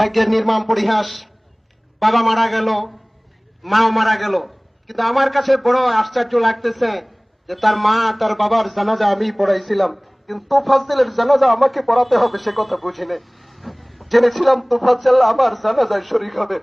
ভাগ্যের নির্মাণ পরিহাস। বাবা মারা গেল, মাও মারা গেল। কিন্তু আমার কাছে বড় আশ্চর্য লাগতেছে যে তার মা, তার বাবার জানাজা আমি পড়াইছিলাম। কিন্তু তোফাজ্জেলের জানাজা আমাকে পড়াতে হবে সে কথা বুঝিনি জেনেছিলাম তোফাজ্জেল আমার জানাজায় শরীর হবে।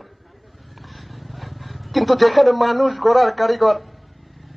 কিন্তু যেখানে মানুষ গড়ার কারিগর,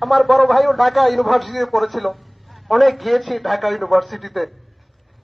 আমার বড় ভাইও ঢাকা ইউনিভার্সিটিতে পড়েছিল। অনেক গিয়েছি ঢাকা ইউনিভার্সিটিতে।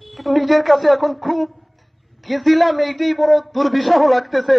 কিন্তু নিজের কাছে এখন খুব গেছিলাম, এইটাই বড় দুর্বিষহ লাগতেছে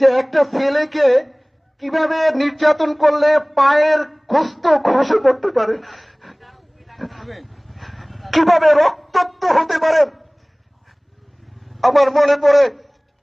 যে একটা ছেলেকে কীভাবে নির্যাতন করলে পায়ের গোস্ত খসে পড়তে পারে? কীভাবে রক্তাক্ত হতে পারে? আমার মনে পড়ে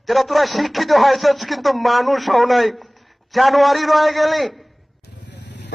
যেটা তোরা শিক্ষিত হয়েছিস, কিন্তু মানুষ হও নাই, জানুয়ারি রয়ে গেলে।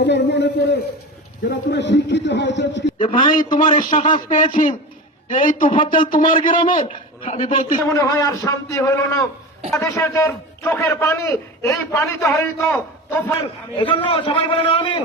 আমার মনে পড়ে যেটা তোরা শিক্ষিত হয়েছিস যে ভাই, তোমার স্ট্যাটাস পেয়েছি। এই তুফাজ্জল তোমার গ্রামের। মনে হয় আর শান্তি হইল না। দেশের যে চোখের পানি এই পানি পানিতে হয়তো তোফান। এজন্য সবাই বলেন আমিন।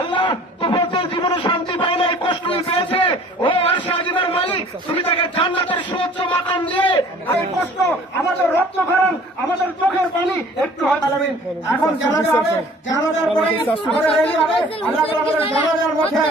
আল্লাহ তুফাজ্জল জীবনে শান্তি পায় না এই কষ্টই পেয়েছে। ও আর সাজিদের মালিক তুমি তাকে জান্নাতের সুউচ্চ মাকাম দিয়ে এই কষ্ট আমাদের রক্ত রক্তক্ষরণ আমাদের চোখের পানি একটু আলামিন। এখন জানাজা হবে জানাজার পরে আমাদের রেলি হবে আল্লাহ আমাদের জানাজার মধ্যে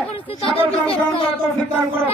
সকলকে অংশগ্রহণ করার তৌফিক দান করুন